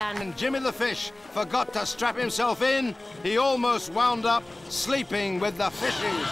And Jimmy the Fish forgot to strap himself in. He almost wound up sleeping with the fishes.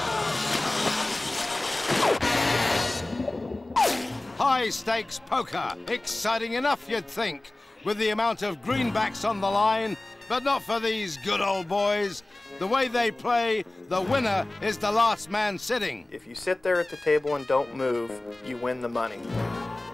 High stakes poker. Exciting enough, you'd think, with the amount of greenbacks on the line, but not for these good old boys. The way they play, the winner is the last man sitting. If you sit there at the table and don't move, you win the money.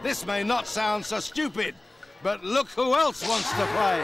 This may not sound so stupid, but look who else wants to play.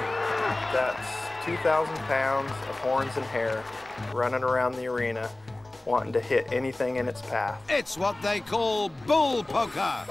That's 2,000 pounds of horns and hair running around the arena wanting to hit anything in its path. It's what they call bull poker.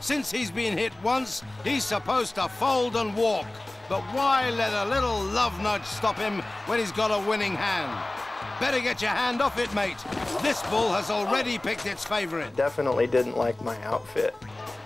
Since he's been hit once, he's supposed to fold and walk. But why let a little love nudge stop him when he's got a winning hand? Better get your hand off it, mate. This bull has already picked its favorite. Definitely didn't like my outfit.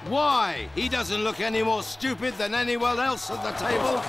Why? He doesn't look any more stupid than anyone else at the table.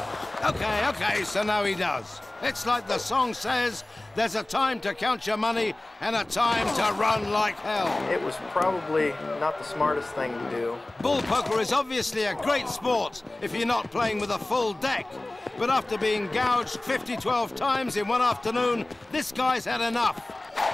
Okay, okay, so now he does. It's like the song says, there's a time to count your money and a time to run like hell. It was probably not the smartest thing to do. Bull poker is obviously a great sport if you're not playing with a full deck. But after being gouged 50-12 times in one afternoon, this guy's had enough.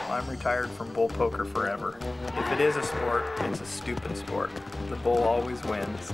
I'm retired from bull poker forever. If it is a sport, it's a stupid sport. The bull always wins.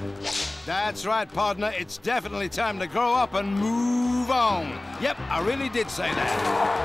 That's right, partner. It's definitely time to grow up and move on. Yep, I really did say that.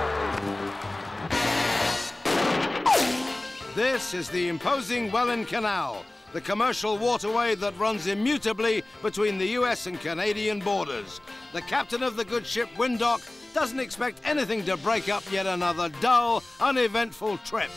This is the imposing Welland Canal, the commercial waterway that runs immutably between the US and Canadian borders. The captain of the good ship Windoc doesn't expect anything to break up yet another dull, uneventful trip.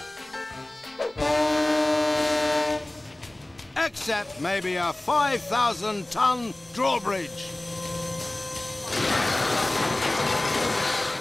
Except maybe a 5,000 ton drawbridge.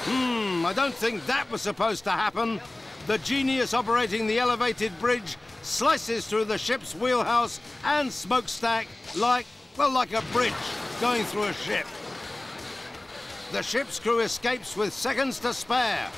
Hmm, I don't think that was supposed to happen. The genius operating the elevated bridge slices through the ship's wheelhouse and smokestack like, well, like a bridge going through a ship. The ship's crew escapes with seconds to spare,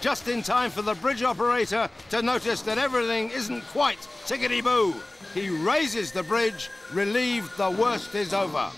just in time for the bridge operator to notice that everything isn't quite tickety-boo. He raises the bridge, relieved the worst is over.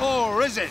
Or is it?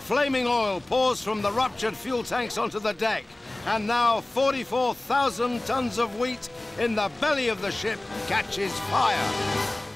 Flaming oil pours from the ruptured fuel tanks onto the deck, and now 44,000 tons of wheat in the belly of the ship catches fire.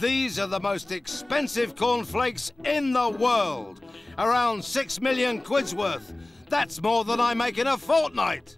These are the most expensive cornflakes in the world. Around six million quid's worth. That's more than I make in a fortnight.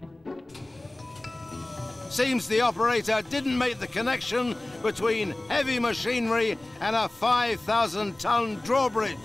Seems the operator didn't make the connection between heavy machinery and a 5,000 ton drawbridge.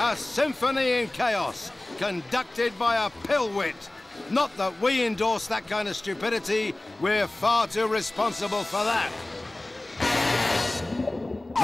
A symphony in chaos, conducted by a pillwit. Not that we endorse that kind of stupidity, we're far too responsible for that.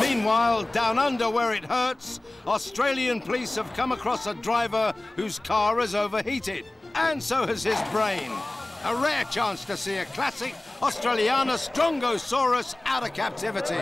Meanwhile, down under where it hurts, Australian police have come across a driver whose car is overheated. And so has his brain. A rare chance to see a classic Australiana Strongosaurus out of captivity.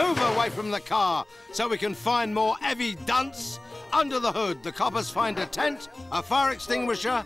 Move away from the car so we can find more heavy dunce. Under the hood, the coppers find a tent, a fire extinguisher,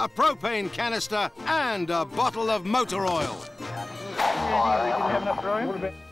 a propane canister, and a bottle of motor oil.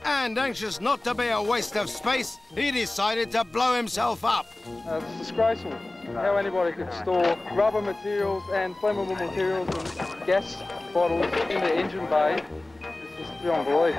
And anxious not to be a waste of space, he decided to blow himself up. Uh, That's disgraceful how anybody could store rubber materials and flammable materials and gas bottles in the engine bay. is just beyond belief.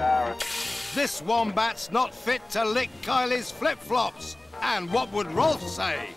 This wombat's not fit to lick Kylie's flip-flops. And what would Rolf say?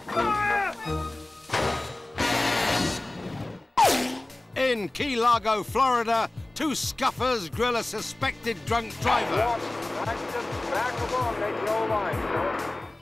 In Key Largo, Florida, two scuffers grill a suspected drunk driver.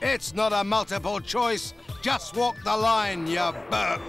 It's not a multiple choice. Just walk the line, you Burke.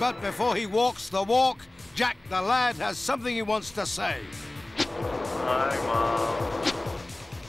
But before he walks the walk, Jack the lad has something he wants to say. Hi, Mom.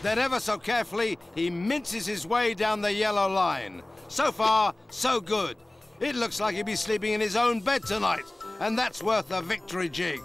Then ever so carefully, he minces his way down the yellow line. So far, so good. It looks like he'll be sleeping in his own bed tonight, and that's worth a victory jig.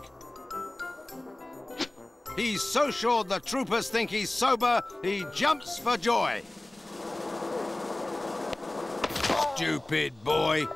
He's so sure the troopers think he's sober, he jumps for joy. Stupid boy.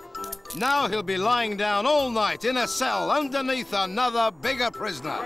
Now he'll be lying down all night in a cell underneath another bigger prisoner.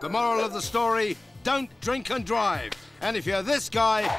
The moral of the story, don't drink and drive. And if you're this guy,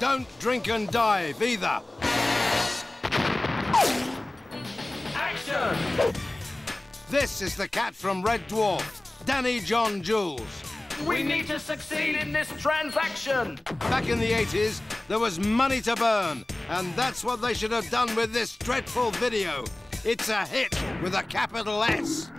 don't drink and dive either. Action! This is the cat from Red Dwarf, Danny John Jules. We need to succeed in this transaction! Back in the 80s, there was money to burn, and that's what they should have done with this dreadful video. It's a hit with a capital S.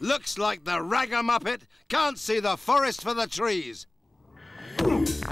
Looks like the ragamuppet can't see the forest for the trees.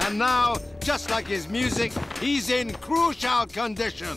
And now, just like his music, he's in crucial condition.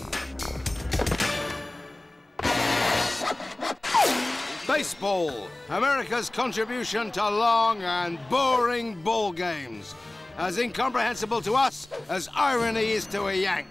Baseball, America's contribution to long and boring ball games. As incomprehensible to us as irony is to a Yank.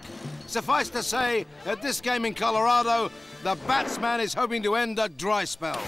Suffice to say, at this game in Colorado, the batsman is hoping to end a dry spell.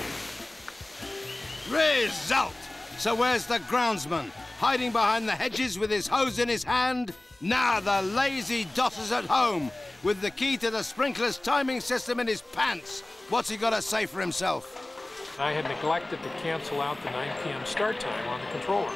Result! So where's the groundsman? Hiding behind the hedges with his hose in his hand? Now the lazy dotter's at home with the key to the sprinkler's timing system in his pants. What's he got to say for himself? I had neglected to cancel out the 9 p.m. start time on the controller.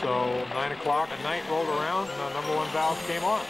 So 9 o'clock at night rolled around and the number one valve came on.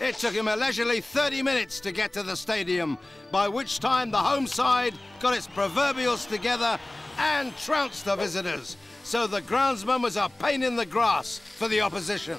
It took him a leisurely 30 minutes to get to the stadium, by which time the home side got its proverbials together and trounced the visitors. So the groundsman was a pain in the grass for the opposition.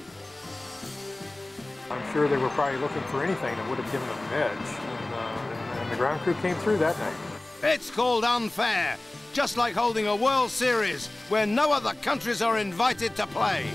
I'm sure they were probably looking for anything that would have given them an edge. And, uh, and the ground crew came through that night. It's called unfair, just like holding a World Series where no other countries are invited to play.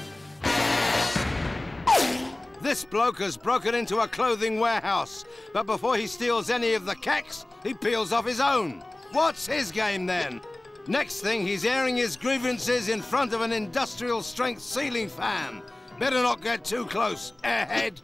This bloke has broken into a clothing warehouse, but before he steals any of the keks, he peels off his own. What's his game then? Next thing, he's airing his grievances in front of an industrial strength ceiling fan. Better not get too close, airhead.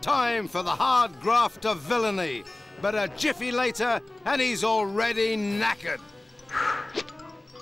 Time for the hard graft of villainy. But a jiffy later, and he's already knackered.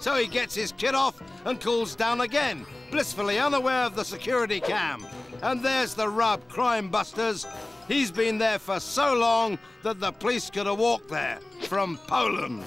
So he gets his kit off and cools down again, blissfully unaware of the security cam. And there's the rub, crime busters. He's been there for so long that the police could have walked there from Poland.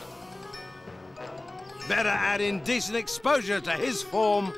Better add indecent exposure to his form.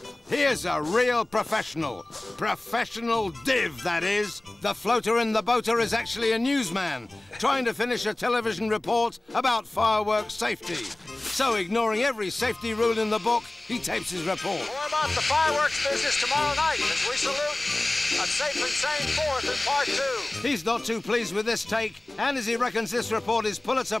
Here's a real professional. Professional div, that is. The floater in the boater is actually a newsman, trying to finish a television report about fireworks safety. So, ignoring every safety rule in the book, he tapes his report. More about the fireworks business tomorrow night as we salute a safe and sane fourth in part two. He's not too pleased with this take, and as he reckons this report is Pulitzer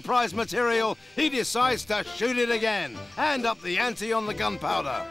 Prize material, he decides to shoot it again and up the ante on the gunpowder.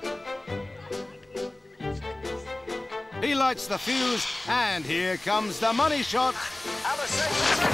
He lights the fuse, and here comes the money shot. Have a safe and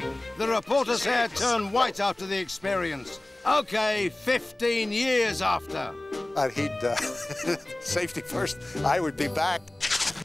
sane. The reporter's hair turned white after the experience. Okay, 15 years after. Uh, he'd uh, safety first. I would be back,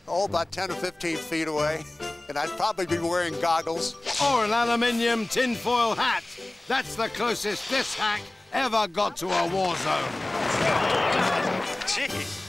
oh, about 10 or 15 feet away, and I'd probably be wearing goggles. Or an aluminium tinfoil hat. That's the closest this hack ever got to a war zone. Jeez.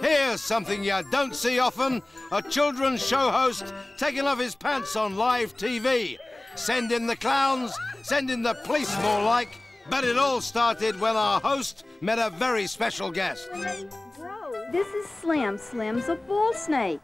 Here's something you don't see often a children's show host taking off his pants on live TV. Send in the clowns, send in the police more like. But it all started when our host met a very special guest. Bro, this is Slim. Slim's a bull snake.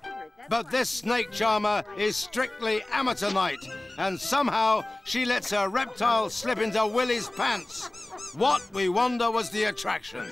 But this snake charmer is strictly amateur night, and somehow she lets her reptile slip into Willie's pants. What, we wonder, was the attraction?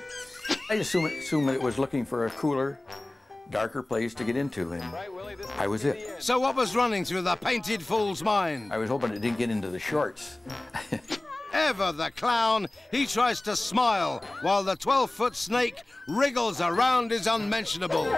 I assume it, assume it was looking for a cooler, darker place to get into, and I was it. So, what was running through the painted fool's mind? I was hoping it didn't get into the shorts. Ever the clown, he tries to smile while the 12 foot snake wriggles around his unmentionables.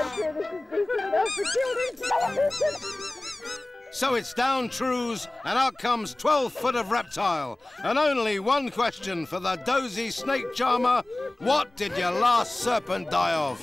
So it's down trues, and out comes 12 foot of reptile. And only one question for the dozy snake charmer What did your last serpent die of?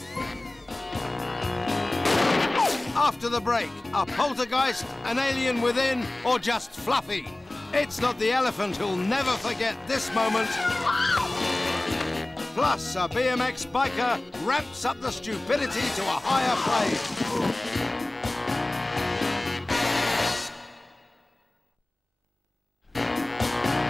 After the break, a poltergeist, an alien within, or just Fluffy? It's not the elephant who'll never forget this moment. Plus, a BMX biker ramps up the stupidity to a higher plane.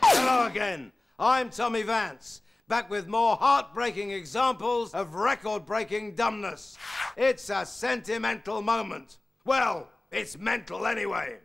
Hello again. I'm Tommy Vance, back with more heartbreaking examples of record-breaking dumbness. It's a sentimental moment. Well, it's mental anyway.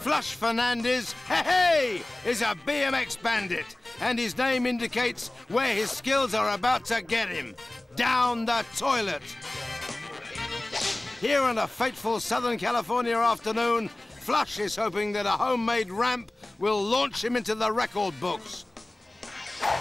Flush Fernandez, hey, hey, is a BMX bandit, and his name indicates where his skills are about to get him down the toilet. Here on a fateful Southern California afternoon, Flush is hoping that a homemade ramp will launch him into the record books.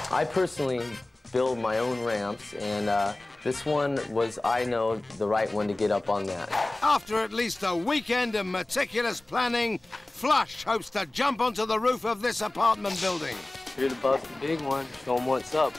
I personally build my own ramps, and uh, this one was, I know, the right one to get up on that. After at least a weekend of meticulous planning, Flush hopes to jump onto the roof of this apartment building. Here to bust the big one, show 'em what's up.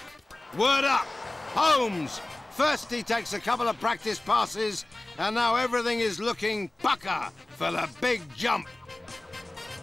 Word up! Holmes! First he takes a couple of practice passes, and now everything is looking pucker for the big jump.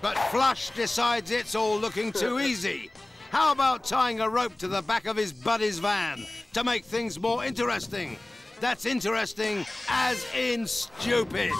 But Flush decides it's all looking too easy. How about tying a rope to the back of his buddy's van to make things more interesting? That's interesting as in stupid.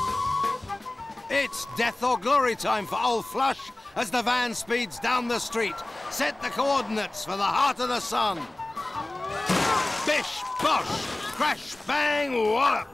It's death or glory time for old Flush as the van speeds down the street. Set the coordinates for the heart of the sun. Bish, bosh, crash, bang, wallop.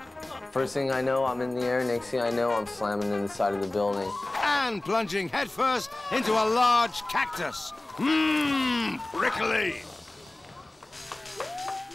First thing I know, I'm in the air. Next thing I know, I'm slamming in the side of the building. And plunging headfirst into a large cactus. Mmm, prickly.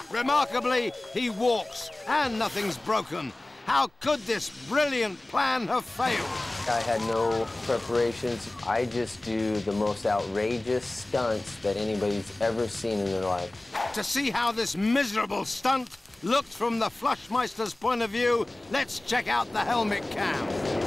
Remarkably, he walks and nothing's broken. How could this brilliant plan have failed? I had no preparations. I just do the most outrageous stunts that anybody's ever seen in their life. To see how this miserable stunt looked from the Flushmeister's point of view, let's check out the helmet cam.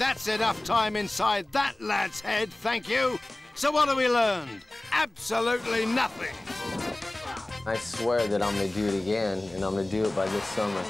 That's enough time inside that lad's head, thank you. So what have we learned? Absolutely nothing. I swear that I'm gonna do it again, and I'm gonna do it by this summer.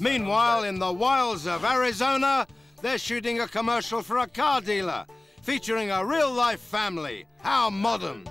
Meanwhile, in the wilds of Arizona, they're shooting a commercial for a car dealer featuring a real-life family. How modern.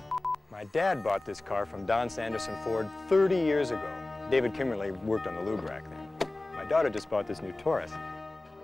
My dad bought this car from Don Sanderson Ford 30 years ago. David Kimberly worked on the lube rack then. My daughter just bought this new Taurus.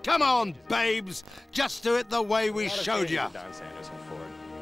Come on, babes. Just do it the way we showed you. Don Sanderson Ford.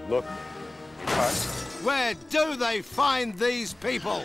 Look, cut. Where do they find these people?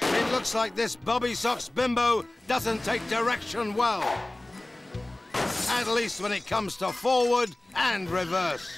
It looks like this Bobby Socks bimbo doesn't take direction well. At least when it comes to forward and reverse.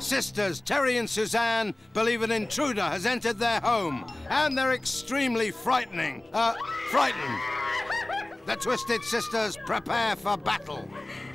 Sisters Terry and Suzanne believe an intruder has entered their home, and they're extremely frightening. Uh, frightened. The Twisted Sisters prepare for battle.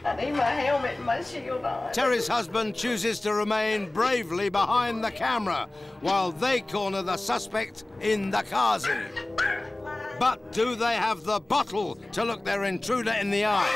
I need my helmet and my shield on. Terry's husband chooses to remain bravely behind the camera while they corner the suspect in the Kazi. But do they have the bottle to look their intruder in the eye?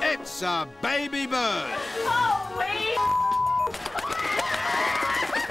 It's a baby bird.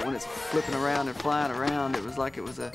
When it's flipping around and flying around, it was like it was a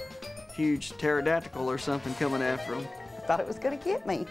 huge pterodactyl or something coming after them. I thought it was gonna get me.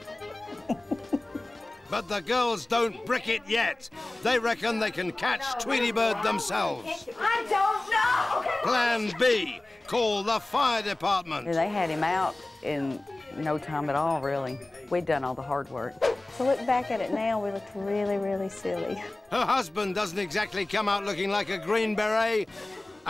But the girls don't brick it yet. They reckon they can catch Tweety Bird themselves. I don't know. Plan B, call the fire department. They had him out in no time at all, really. We'd done all the hard work. To look back at it now, we looked really, really silly. Her husband doesn't exactly come out looking like a green beret,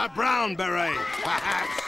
a brown beret, perhaps.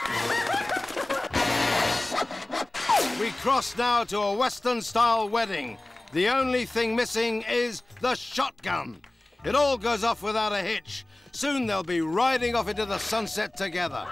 We cross now to a Western-style wedding. The only thing missing is the shotgun. It all goes off without a hitch. Soon they'll be riding off into the sunset together.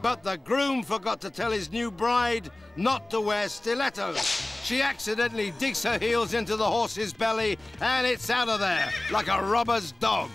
But the groom forgot to tell his new bride not to wear stilettos. She accidentally digs her heels into the horse's belly, and it's out of there like a robber's dog.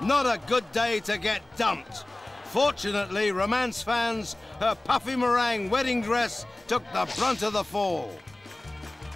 Not a good day to get dumped. Fortunately, romance fans, her puffy meringue wedding dress took the brunt of the fall.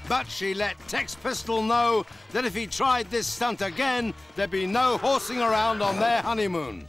But she let Tex Pistol know that if he tried this stunt again, there'd be no horsing around on their honeymoon.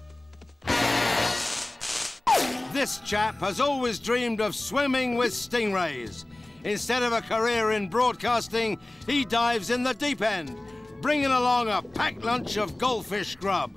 This chap has always dreamed of swimming with stingrays. Instead of a career in broadcasting, he dives in the deep end, bringing along a packed lunch of goldfish grub.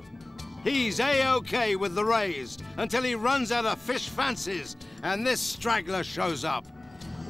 He's A-OK with the rays until he runs out of fish fancies and this straggler shows up.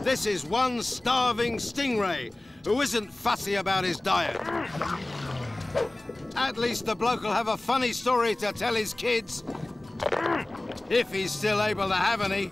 This is one starving stingray who isn't fussy about his diet. At least the bloke will have a funny story to tell his kids, if he's still able to have any.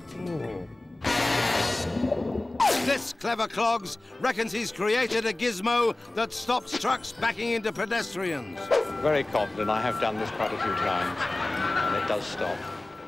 This clever clogs reckons he's created a gizmo that stops trucks backing into pedestrians. Very confident. I have done this quite a few times, and it does stop.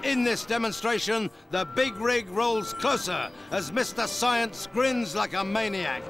In this demonstration, the big rig rolls closer as Mr. Science grins like a maniac.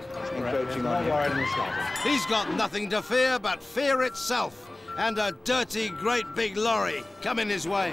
He's got nothing to fear but fear itself and a dirty, great big lorry coming his way.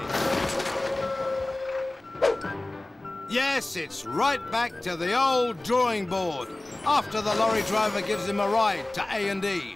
Yes, it's right back to the old drawing board after the lorry driver gives him a ride to A&E.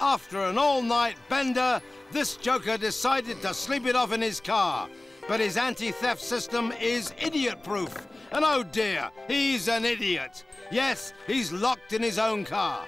After an all-night bender, this joker decided to sleep it off in his car. But his anti-theft system is idiot-proof. And oh dear, he's an idiot. Yes, he's locked in his own car.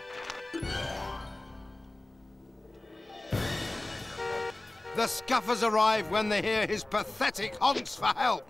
The scuffers arrive when they hear his pathetic honks for help.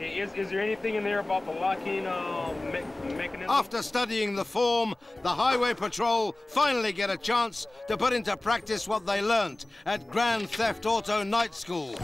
Is, is there anything in there about the locking uh, me mechanism? After studying the form, the Highway Patrol finally get a chance to put into practice what they learnt at Grand Theft Auto Night School.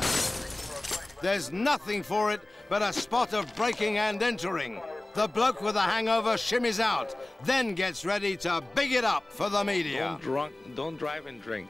There's nothing for it but a spot of breaking and entering. The bloke with a hangover shimmies out, then gets ready to big it up for the media. Don't drunk, don't drive and drink.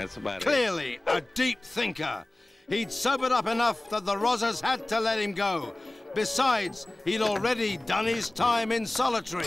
That's about Clearly a deep thinker. He'd sobered up enough that the Rozzers had to let him go. Besides, he'd already done his time in solitary.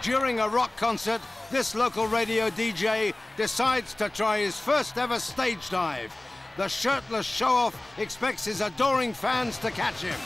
During a rock concert, this local radio DJ decides to try his first ever stage dive. The shirtless show-off expects his adoring fans to catch him.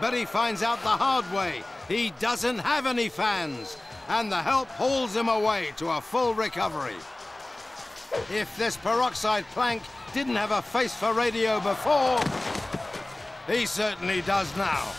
But he finds out the hard way. He doesn't have any fans and the help hauls him away to a full recovery. If this peroxide plank didn't have a face for radio before, he certainly does now.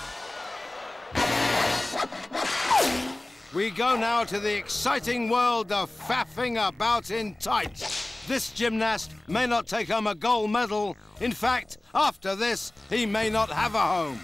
We go now to the exciting world of faffing about in tights. This gymnast may not take home a gold medal. In fact, after this, he may not have a home.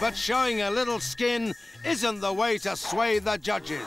But showing a little skin isn't the way to sway the judges.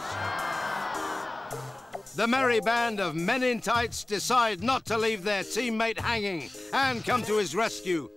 The merry band of men in tights decide not to leave their teammate hanging and come to his rescue.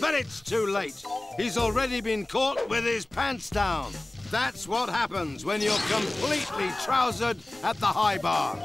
But it's too late. He's already been caught with his pants down. That's what happens when you're completely trousered at the high bar.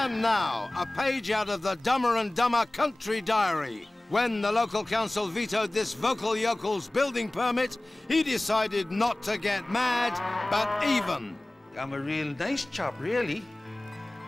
And now, a page out of the Dumber and Dumber Country Diary. When the local council vetoed this vocal yokel's building permit, he decided not to get mad, but even. I'm a real nice chap, really.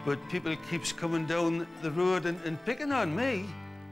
But people keeps coming down the road and, and picking on me.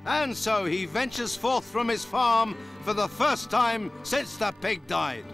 And so he ventures forth from his farm for the first time since the pig died.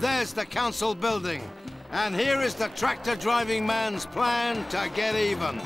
There's the council building, and here is the tractor driving man's plan to get even.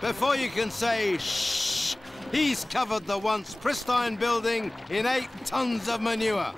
Before you can say shh, he's covered the once pristine building in eight tons of manure.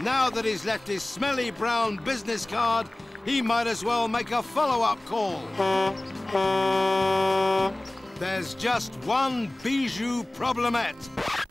Now that he's left his smelly brown business card, he might as well make a follow-up call. There's just one bijou problemette.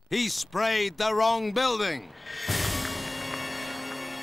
He sprayed the wrong building.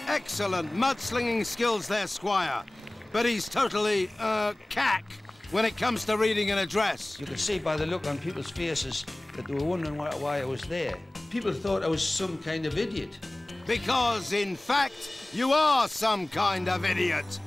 Excellent mudslinging skills there, Squire. But he's totally, uh, cack when it comes to reading an address. You could see by the look on people's faces that they were wondering why, why I was there. People thought I was some kind of idiot. Because, in fact, you are some kind of idiot.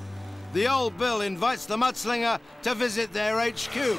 the old Bill invites the mudslinger to visit their HQ.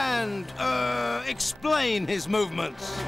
And, uh, explain his movements.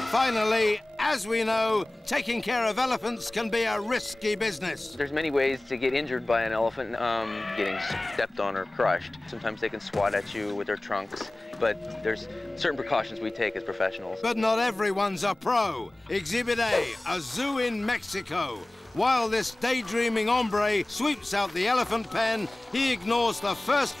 Finally, as we know, taking care of elephants can be a risky business. There's many ways to get injured by an elephant, um, getting stepped on or crushed. Sometimes they can swat at you with their trunks, but there's certain precautions we take as professionals. But not everyone's a pro. Exhibit A, a zoo in Mexico. While this daydreaming hombre sweeps out the elephant pen, he ignores the first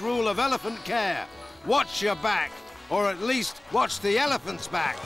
rule of elephant care. Watch your back, or at least watch the elephant's back.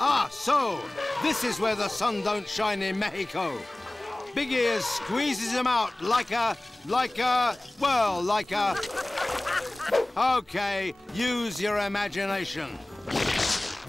Ah, so, this is where the sun don't shine in Mexico. Big Ears squeezes him out like a, like a, well, like a... Okay, use your imagination.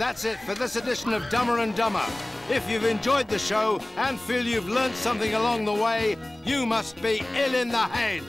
That's it for this edition of Dumber and Dumber. If you've enjoyed the show and feel you've learnt something along the way, you must be ill in the head.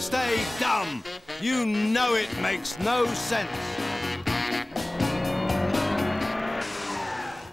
Stay dumb. You know it makes no sense.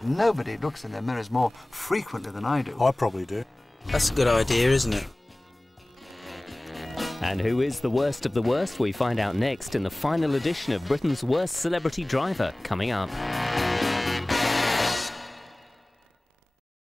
Nobody looks in their mirrors more frequently than I do. I probably do. That's a good idea, isn't it? And who is the worst of the worst? We find out next in the final edition of Britain's Worst Celebrity Driver coming up.